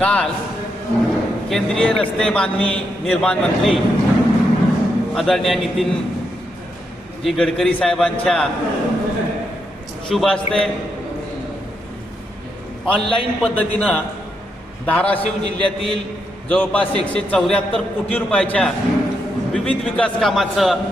काल केंद्रीय रस्ते बांधणी निर्माण मंत्री आदरणीय नितीन जी गडकरी साहेबांच्या शुभ हस्ते ऑनलाईन पद्धतीनं धाराशिव जिल्ह्यातील जवळपास एकशे चौऱ्याहत्तर कोटी रुपयाच्या विविध विकास कामाचं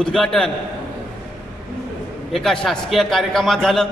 उद्घाटन एका शासकीय कार्यक्रमात झालं.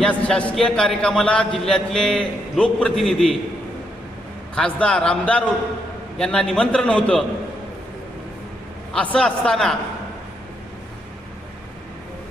या शासकीय कार्यक्रमाला जिल्ह्यातले लोकप्रतिनिधी खासदार आमदार यांना निमंत्रण होतं. असं असताना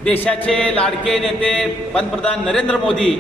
देशाचे लाडके नेते पंतप्रधान नरेंद्र मोदी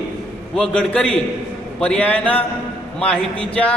व गडकरी पर्यायानं माहितीच्या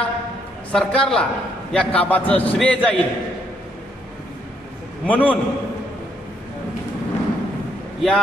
सरकारला या कामाचं श्रेय जाईल. म्हणून या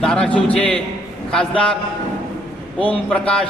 धाराशिवचे खासदार ओम प्रकाश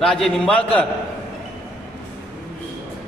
राजे निंबाळकर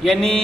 यांनी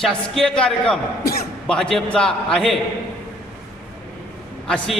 शासकीय कार्यक्रम भाजपचा आहे अशी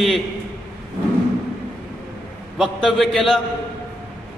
वक्तव्य केलं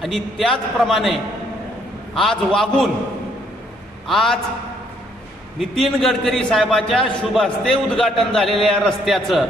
आणि त्याचप्रमाणे आज वागून आज नितीन गडकरी साहेबाच्या शुभ हस्ते उद्घाटन झालेल्या या रस्त्याचं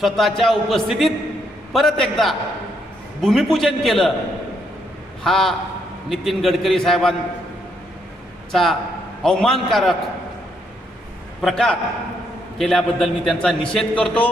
स्वतःच्या उपस्थितीत परत एकदा भूमिपूजन केलं हा नितीन गडकरी साहेबांचा अवमानकारक प्रकार केल्याबद्दल मी त्यांचा निषेध करतो.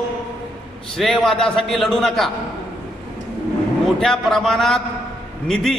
श्रेयवादासाठी लढू नका. मोठ्या प्रमाणात निधी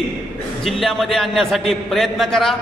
जिल्ह्यामध्ये आणण्यासाठी प्रयत्न करा.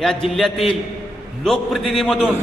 या जिल्ह्यातील लोकप्रतिनिधीमधून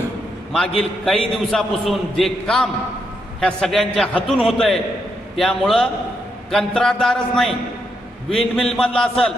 मागील काही दिवसापासून जे काम ह्या सगळ्यांच्या हातून होतं आहे त्यामुळं कंत्राटदारच नाही. विंडमिलमधला असल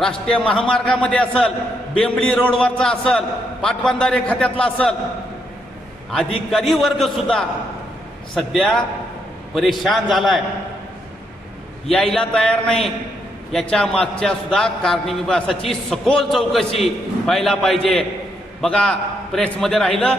राष्ट्रीय महामार्गामध्ये असल बेंबळी रोडवरचा असल पाटबंधारे खात्यातला असल अधिकारी वर्ग सुद्धा सध्या परेशान झालाय. यायला तयार नाही. याच्या मागच्या सुद्धा कारणीविभासाची सखोल चौकशी व्हायला पाहिजे. बघा प्रेसमध्ये राहिलं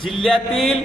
जिल्ह्यातील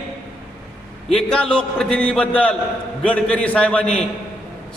एका लोकप्रतिनिधीबद्दल गडकरी साहेबांनी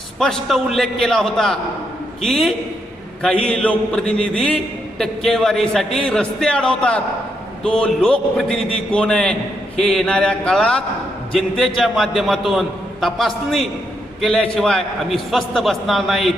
स्पष्ट उल्लेख केला होता की काही लोकप्रतिनिधी टक्केवारीसाठी रस्ते अडवतात. तो लोकप्रतिनिधी कोण आहे हे येणाऱ्या काळात जनतेच्या माध्यमातून तपासणी केल्याशिवाय आम्ही स्वस्थ बसणार नाहीत.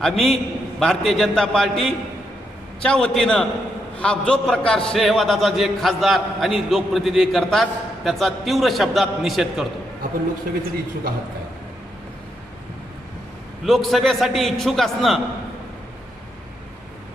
आम्ही भारतीय जनता पार्टीच्या वतीनं हा जो प्रकार श्रेयवादाचा जे खासदार आणि लोकप्रतिनिधी करतात त्याचा तीव्र शब्दात निषेध करतो. आपण लोकसभेसाठी इच्छुक आहात काय लोकसभेसाठी इच्छुक असणं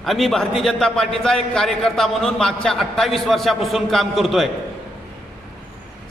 आम्ही भारतीय जनता पार्टीचा एक कार्यकर्ता म्हणून मागच्या अठ्ठावीस वर्षापासून काम करतोय.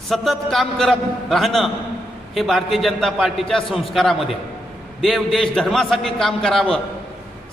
सतत काम करत राहणं हे भारतीय जनता पार्टीच्या संस्कारामध्ये. देव देश धर्मासाठी काम करावं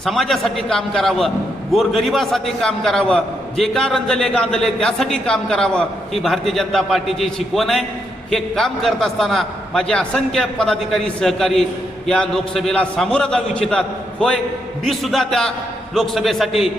समाजासाठी काम करावं गोरगरिबासाठी काम करावं जे का रंजले गांजले त्यासाठी काम करावं ही भारतीय जनता पार्टीची शिकवण आहे. हे काम करत असताना माझे असंख्य पदाधिकारी सहकारी या लोकसभेला सामोरं जाऊ इच्छितात. होय मी सुद्धा त्या लोकसभेसाठी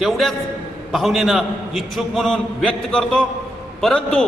तेवढ्याच भावनेनं इच्छुक म्हणून व्यक्त करतो. परंतु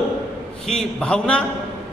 ही भावना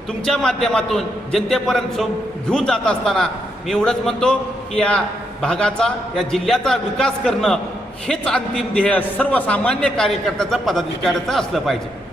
तुमच्या माध्यमातून जनतेपर्यंत घेऊन जात असताना मी एवढंच म्हणतो की या भागाचा या जिल्ह्याचा विकास करणं हेच अंतिम ध्येय सर्वसामान्य कार्यकर्त्याचं पदाधिकाऱ्याचं असलं पाहिजे.